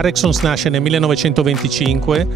Arexons nasce nel 1925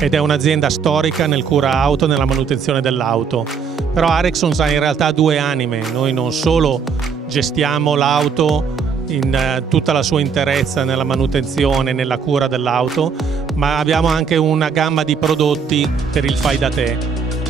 ed è un'azienda storica nel cura auto e nella manutenzione dell'auto. Però Arexons ha in realtà due anime, noi non solo gestiamo l'auto in eh, tutta la sua interezza nella manutenzione, nella cura dell'auto, ma abbiamo anche una gamma di prodotti per il fai da te,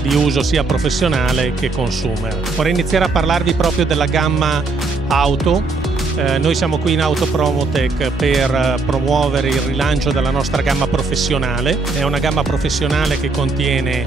di uso sia professionale che consumer. Vorrei iniziare a parlarvi proprio della gamma auto eh, noi siamo qui in Autopromotech per eh, promuovere il rilancio della nostra gamma professionale. È una gamma professionale che contiene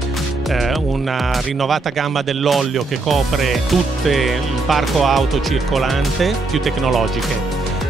eh, una rinnovata gamma dell'olio che copre tutto il parco auto circolante più tecnologiche.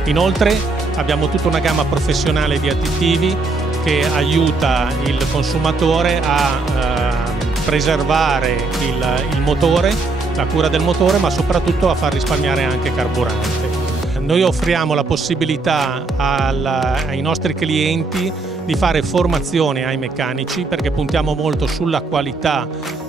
Inoltre abbiamo tutta una gamma professionale di additivi che aiuta il consumatore a eh, preservare il, il motore, la cura del motore, ma soprattutto a far risparmiare anche carburante. Noi offriamo la possibilità alla, ai nostri clienti di fare formazione ai meccanici perché puntiamo molto sulla qualità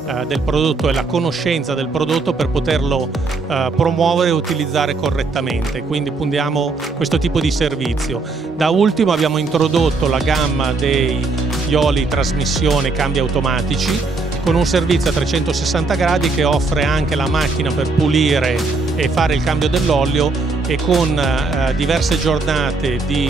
eh, del prodotto e la conoscenza del prodotto per poterlo eh, promuovere e utilizzare correttamente, quindi puntiamo questo tipo di servizio. Da ultimo abbiamo introdotto la gamma degli oli trasmissione cambi automatici con un servizio a 360 gradi che offre anche la macchina per pulire e fare il cambio dell'olio e con eh, diverse giornate di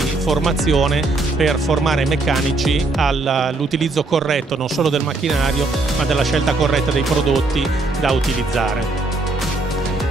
formazione per formare i meccanici all'utilizzo corretto non solo del macchinario ma della scelta corretta dei prodotti da utilizzare.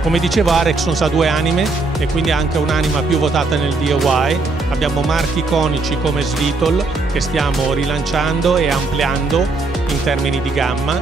Come dicevo Arexons ha due anime e quindi anche un'anima più votata nel DIY. Abbiamo marchi iconici come Svitol che stiamo rilanciando e ampliando in termini di gamma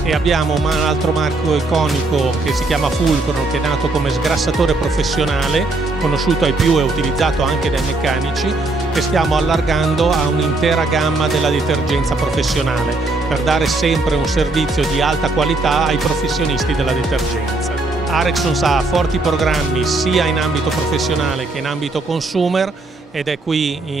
e abbiamo un altro marco iconico che si chiama Fulcro che è nato come sgrassatore professionale, conosciuto ai più e utilizzato anche dai meccanici, che stiamo allargando a un'intera gamma della detergenza professionale per dare sempre un servizio di alta qualità ai professionisti della detergenza. Arexons ha forti programmi sia in ambito professionale che in ambito consumer ed è qui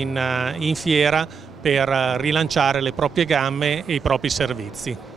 in, in fiera per rilanciare le proprie gamme e i propri servizi.